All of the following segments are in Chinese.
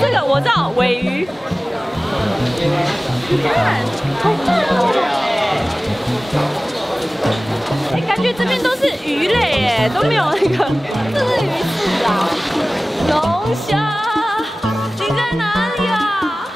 这个我知道，尾鱼。你看，好大哦！哎，感觉这边都是鱼类哎，都没有那个，这是鱼翅啊。龙虾，你在哪里啊？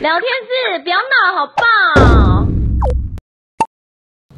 聊天室，不要闹，好棒！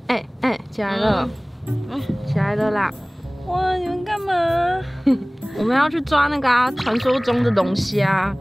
哎哎，起来了，嗯，起来了啦！哇，你们干嘛？我们要去抓那个啊，传说中的龙虾。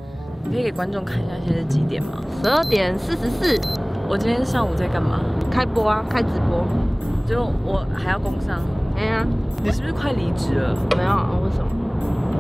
你可以给观众看一下现在几点吗？十二点四十四。我今天上午在干嘛？开播啊，开直播。就我还要工商。哎呀，你是不是快离职了？没有啊，为什么？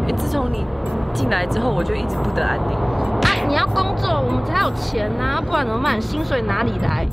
因为自从你进来之后，我就一直不得安宁。啊，你要工作，我们才有钱呐，不然怎么办？薪水哪里来？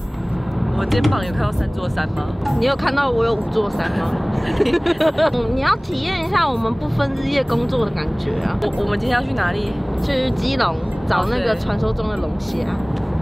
我肩膀有看到三座山吗？你有看到我有五座山吗？你要体验一下我们不分日夜工作的感觉啊！我我们今天要去哪里？去基隆找那个传说中的龙虾。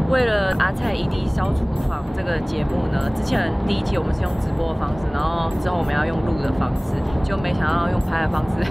为了阿菜一地消厨房这个节目呢，之前第一期我们是用直播的方式，然后之后我们要用录的方式，就没想到用拍的方式。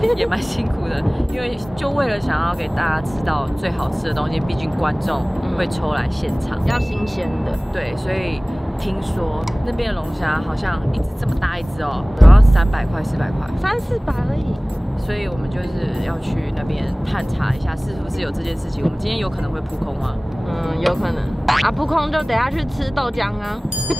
也蛮辛苦的，因为就为了想要给大家吃到最好吃的东西，毕竟观众会抽来现场，要新鲜的。对，所以听说那边的龙虾好像一只这么大一只哦，都要三百块、四百块，三四百而已。所以我们就是要去那边探查一下，是不是有这件事情。我们今天有可能会扑空吗？嗯，有可能。啊，扑空就等下去吃豆浆啊。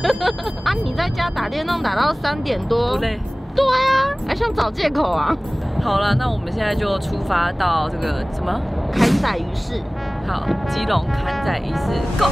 啊，你在家打电动打到三点多，不累。对啊，还想找借口啊？好了，那我们现在就出发到这个什么堪仔鱼市。好，基隆堪仔鱼市，Go！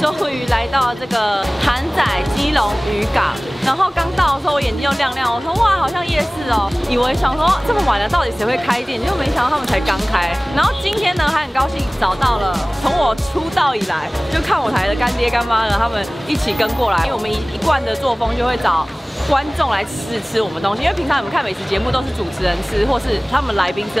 终于来到这个韩仔基隆渔港，然后刚到的时候我眼睛又亮亮，我说哇好像夜市哦，以为想说这么晚了到底谁会开店，结果没想到他们才刚开。然后今天呢还很高兴找到了从我出道以来就看我台的干爹干妈呢，他们一起跟过来，因为我们一一贯的作风就会找观众来试吃我们东西，因为平常你们看美食节目都是主持人吃或是他们来宾吃，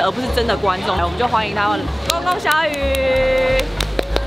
而不是真的观众，我们就欢迎他们。公公小雨，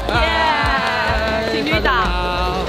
耶！情侣档，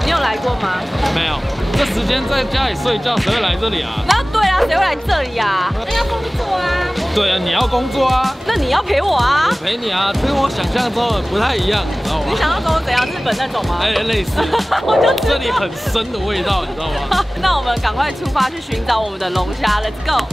你有来过吗？没有，这时间在家里睡觉，谁会来这里啊？那对啊，谁会来这里啊？那要工作啊。对啊，你要工作啊。那你要陪我啊。陪你啊，跟我想象中的不太一样，你知道吗？你想象中怎样？日本那种吗？哎，类似。我就这里很深的味道，你知道吗？那我们赶快出发去寻找我们的龙虾，Let's go。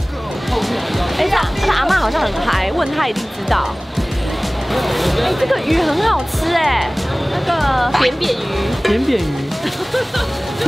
哎呀，那阿妈好像很嗨，问她一定知道。哎，这个鱼很好吃哎，那个扁扁鱼，扁扁鱼，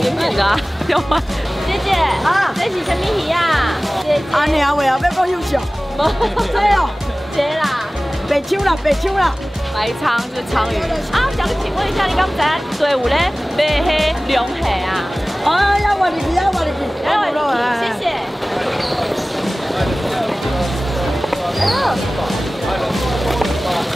扁扁的啊，要吗？姐姐。啊，这是什么鱼啊？阿娘喂啊，要讲优秀，对哦，这啦，白鲳啦，白鲳啦，白鲳就是鲳鱼。啊。想请问一下，你刚才队伍咧白黑龙虾啊？啊，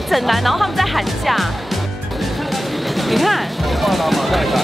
一整篮，然后他们在喊价，你看，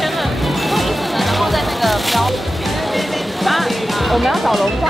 真的，一整篮，然后在那个标，啊，我们要找龙虾，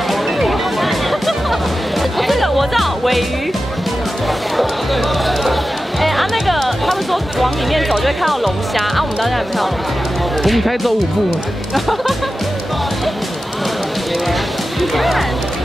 哎，这个我知道，尾鱼。哎啊，那个他们说往里面走就会看到龙虾啊，我们到现在还没看到龙虾。我们才走五步。你 看，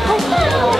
好大哦！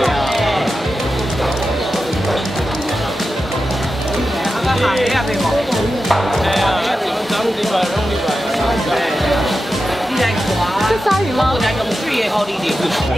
是鲨鱼吗？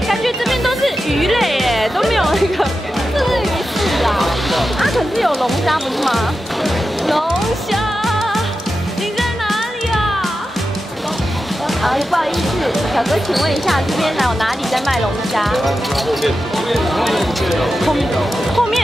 感觉这边都是鱼类哎，都没有那个，这是鱼翅啊。啊，可是有龙虾不是吗？龙虾，你在哪里啊？啊，不好意思，小哥，请问一下，这边还有哪里在卖龙虾？后面。后面。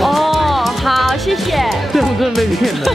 哦，好，谢谢。这不真的被骗了？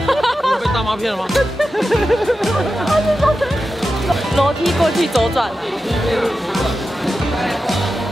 被大妈骗了吗？楼梯过去左转。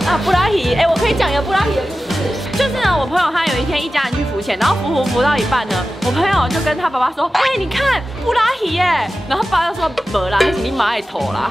啊，布拉提，哎，我可以讲一个布拉提的故事，就是呢，我朋友他有一天一家人去浮潜，然后浮浮浮到一半呢，我朋友就跟他爸爸说，哎，你看布拉提耶，然后爸爸就说，没啦，是你蚂蚁头啦。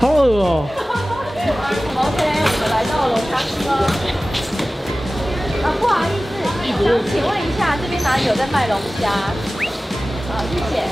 好恶哦。想请问一下，这边哪里有在卖龙虾？好，谢谢。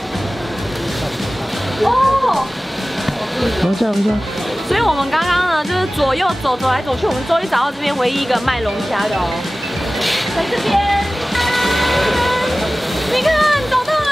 哦，龙虾，龙虾。所以我们刚刚呢，就是左右走走来走去，我们终于找到这边唯一一个卖龙虾的哦，在这边。你看，找到了！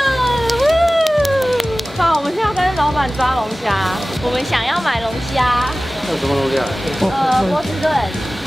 呜好，我们现在要跟老板抓龙虾，我们想要买龙虾，那什么东西啊？呃，波士顿，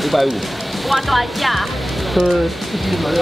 五百五。哇，多一价。对，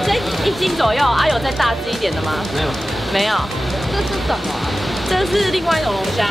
这一斤左右啊，有再大只一点的吗？没有。没有。这是什么？这是另外一种龙虾，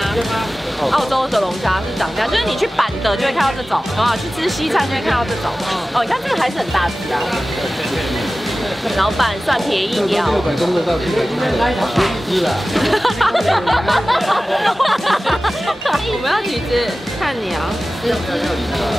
澳洲的龙虾是长这样，就是你去板的就会看到这种，啊，去吃西餐就会看到这种。哦，你看这个还是很大只啊。老板算便宜点哦。六百公的到七百公的，便宜只了。几只？看你啊，十只，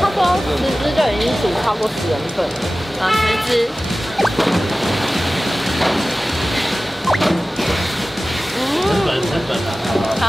他说十只就已经煮超过十人份了。啊，十只。成本成本啊。好。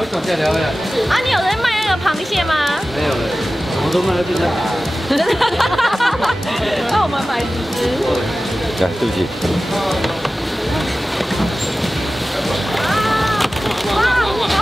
我总价聊呀。啊，你有在卖那个螃蟹吗？没有了，我都卖到变成打。那我们买几只？来，对不起。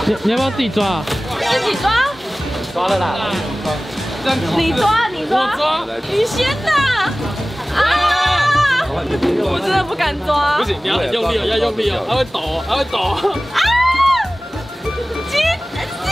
你你要不要自己抓啊？自己抓？抓了啦。你抓，你抓。我抓你先呐！啊！我真的不敢抓。不行，你要很用力哦，要用力哦，它会抖哦，它会抖哦。啊！金金，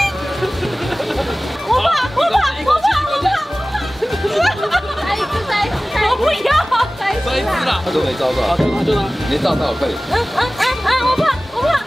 我怕，我怕，我怕，我怕，我怕！再一次，再一次，再一次！我不要，再一次这一只啦，他都没招啊，到，就他就他，没照到，快点。嗯嗯嗯嗯，我怕，我怕，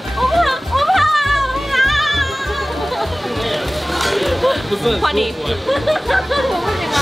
不是很换你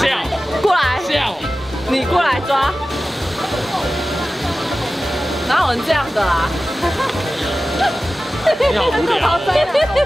笑过来，笑，你过来抓。哪有人这样的啊？你好无聊。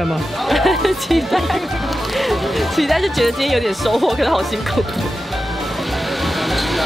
待了吗？期待，期待就觉得今天有点收获，可是好辛苦。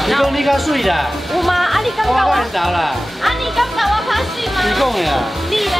你讲你较水啦，有吗？啊，你刚我刚我，看到啦，啊，你刚刚我拍戏吗？你讲的啊。你嘞？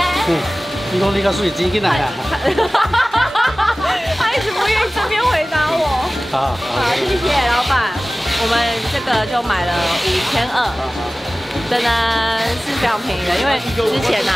你讲你较水，钱进来啦。他一直不愿意正面回答我。好。好，谢谢老板。我们这个就买了五千二，真的是非常便宜的，因为之前呢、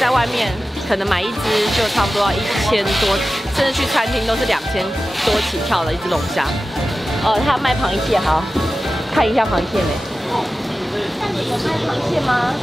在外面可能买一只就差不多要一千多，甚至去餐厅都是两千多起跳的一只龙虾。哦，他卖螃蟹，好，看一下螃蟹没？那你有卖螃蟹吗？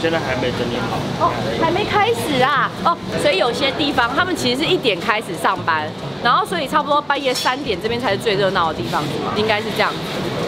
现在还没整理好。哦，还没开始啊！哦，所以有些地方他们其实是一点开始上班，然后所以差不多半夜三点这边才是最热闹的地方，是吗？应该是这样。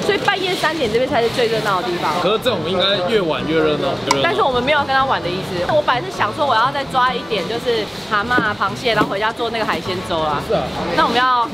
所以半夜三点这边才是最热闹的地方。可是这种应该越晚越热闹，对不对但是我们没有跟他玩的意思。我本来是想说我要再抓一点，就是蛤蟆、啊、螃蟹，然后回家做那个海鲜粥啊。是啊，那我们要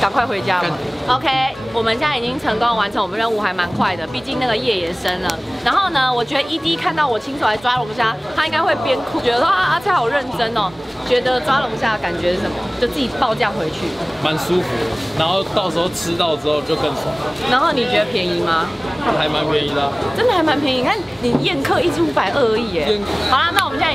赶快回家吗？OK，我们现在已经成功完成我们任务，还蛮快的，毕竟那个夜也深了。然后呢，我觉得 ED 看到我亲手来抓龙虾，他应该会边哭，觉得说啊阿菜好认真哦，觉得抓龙虾的感觉是什么？就自己抱这样回去。蛮舒服的。然后到时候吃到之后就更爽，然后你觉得便宜吗？还蛮便宜的啊。真的还蛮便宜，你看你宴客一只五百二而已耶。好啦，那我们现在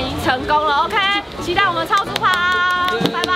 已经成功了，OK，期待我们超速跑，拜拜。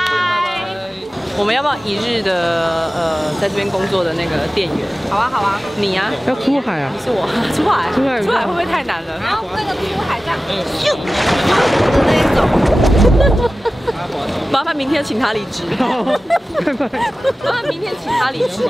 我们要不要一日的呃，在这边工作的那个店员？好啊，好啊，你啊，要出海啊！是我出海，出海出海会不会太难了？然后那个出海这样咻的那一种，麻烦明天请他离职。拜拜。麻烦明天请他离职。